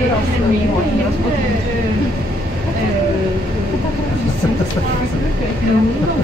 Nogen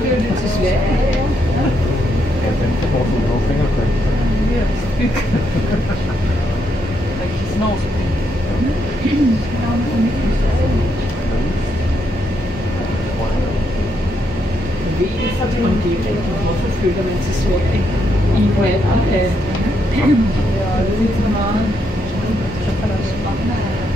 bliver det til Sverige. Ja, den får bort nogle nogle fingerprint. Ja, Der kan snor sig. Jeg ved ikke, om det er rigtigt, hvorfor flytter man til Sverige i en alder af... Jeg ved ikke, hvor meget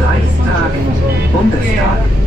Reichstag, Bundestag.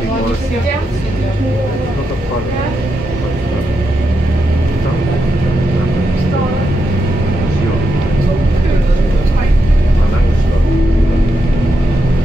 Because not of Parliament.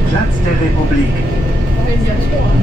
Platz der Republik.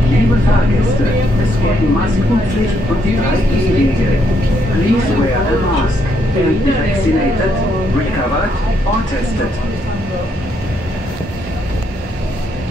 Liebe Fahrgäste, es gelten Maskenpflicht und die 3G-Regel. Please wear a mask and vaccinated, recovered or tested.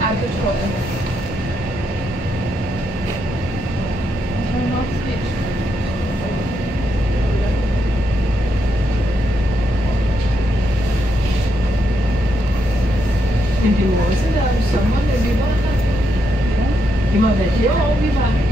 Men Did you want to tell someone that we want to You might bet you all we might.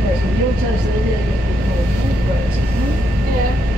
Yes, you'll tell us that they're going to be called food Yeah.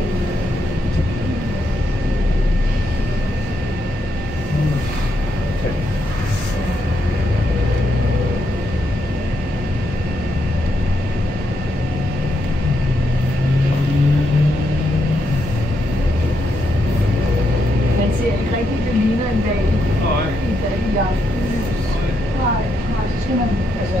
skal man, altså,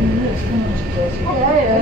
nyde, så skal man måske også. Ja, ja.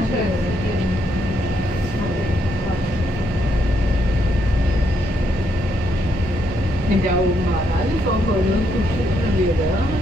Men der er åbenbart aldrig foregået noget kultur, når vi har været her.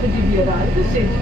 Fordi vi har da aldrig set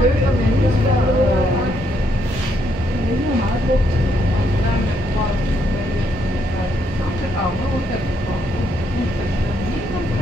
kø og mennesker. Og... Det er meget brugt. Nej, men jeg tror, at det er afhængigt af, at det er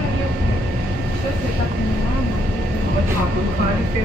पानी से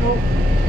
तो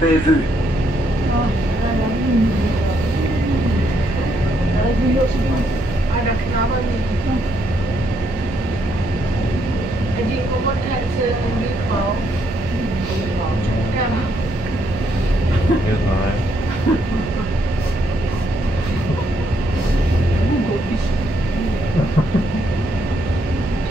fait vue.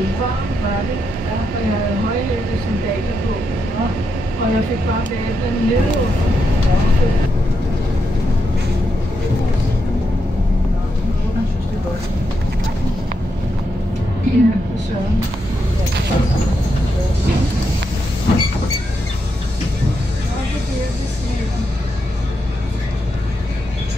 Varmt var det, ja, og jeg havde højhælte sandaler på. Og jeg fik bare den bagefter nedenunder.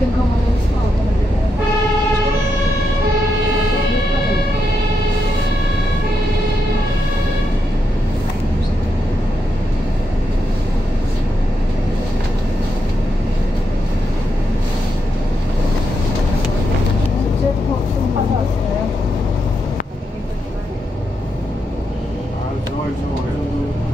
can come on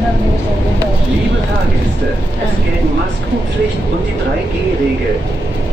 Liebe Fahrgäste, es gelten Maskenpflicht und die 3G-Regel.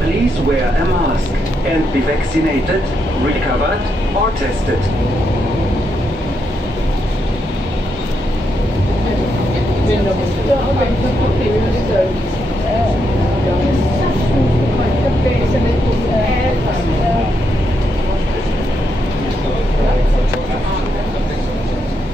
Please wear a mask and be vaccinated, recovered or tested.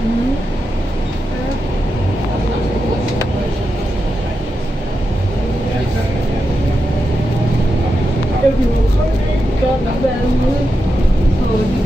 Mm-hmm. Jeg vil jo så ikke godt at være ude på de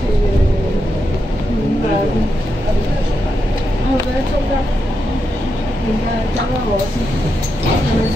til juleverden. Jeg har været to gange. Men der, der også, når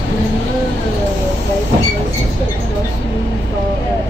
for at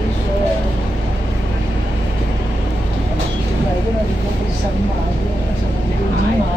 det så. Det når det var på det det var lige meget.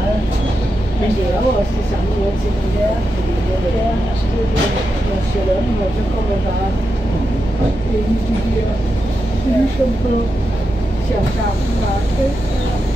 Men det har også det samme jeg til den der, fordi den der har skrevet, når Charlotte og så kommer bare ind i de der lyser på champagne-markedet.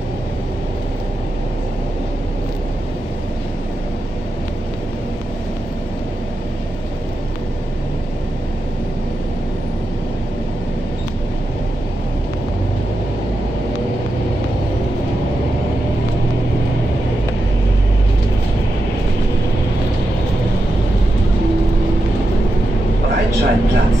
Platz.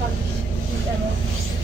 あの。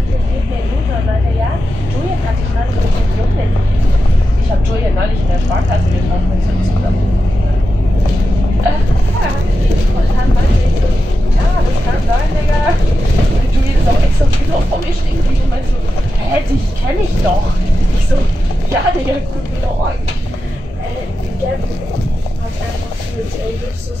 Letztens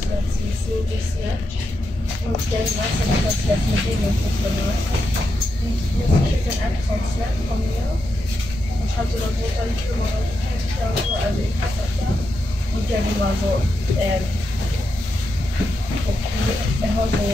so gesnappt. Und Gavin weiß ja nicht, was jetzt mit dem macht. Und Justus kriegt dann einfach so einen Snap von mir. Und schreibt so darunter, ich kümmere mich oder so, also ich hasse das da. Und Gavin war so, ähm, okay, er war so,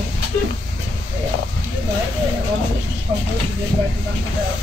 ja, Leute, er war so richtig verwirrt, weil er gesagt hat, er,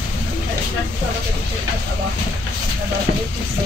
ich weiß nicht, was er geschickt hat, aber er war so richtig so,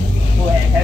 Woher.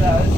Das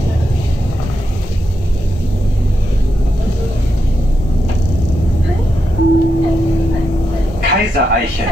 Kaisereiche.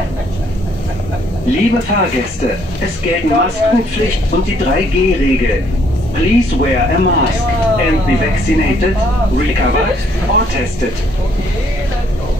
Liebe Fahrgäste, es gelten Maskenpflicht und die 3G-Regel. Please wear a mask and be vaccinated, recovered or tested. okay, let's go.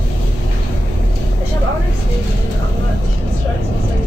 Ich habe auch nichts gegen ihn, aber ich finde es scheiße, was er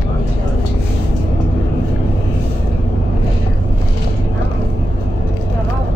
gemacht hat. Ja, wow.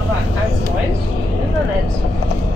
Aber als Freund ist er nett.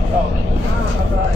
Glaube ich. Ja, aber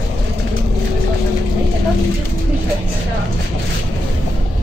ich das nicht fest. Ja.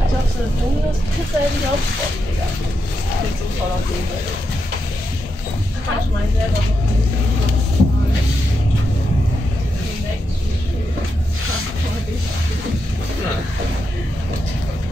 Als ob so eine Donuts-Pizza hätte ich auch Bock, Digga. Ich so voll auf den Seite. Kann ich mal selber machen. Breslauer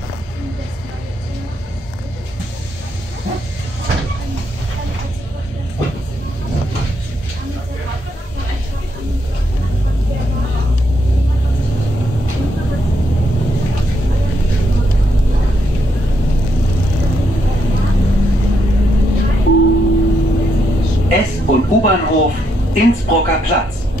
Innsbrucker Platz. Ja?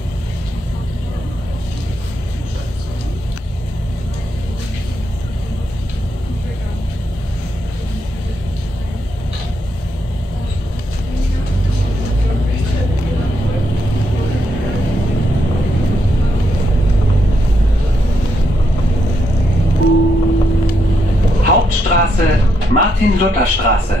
Martin-Luther-Straße.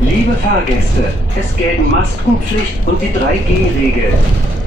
Liebe Fahrgäste, es gelten Maskenpflicht und die 3G-Regel.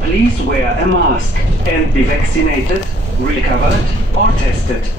Please wear a mask and be vaccinated, recovered or tested.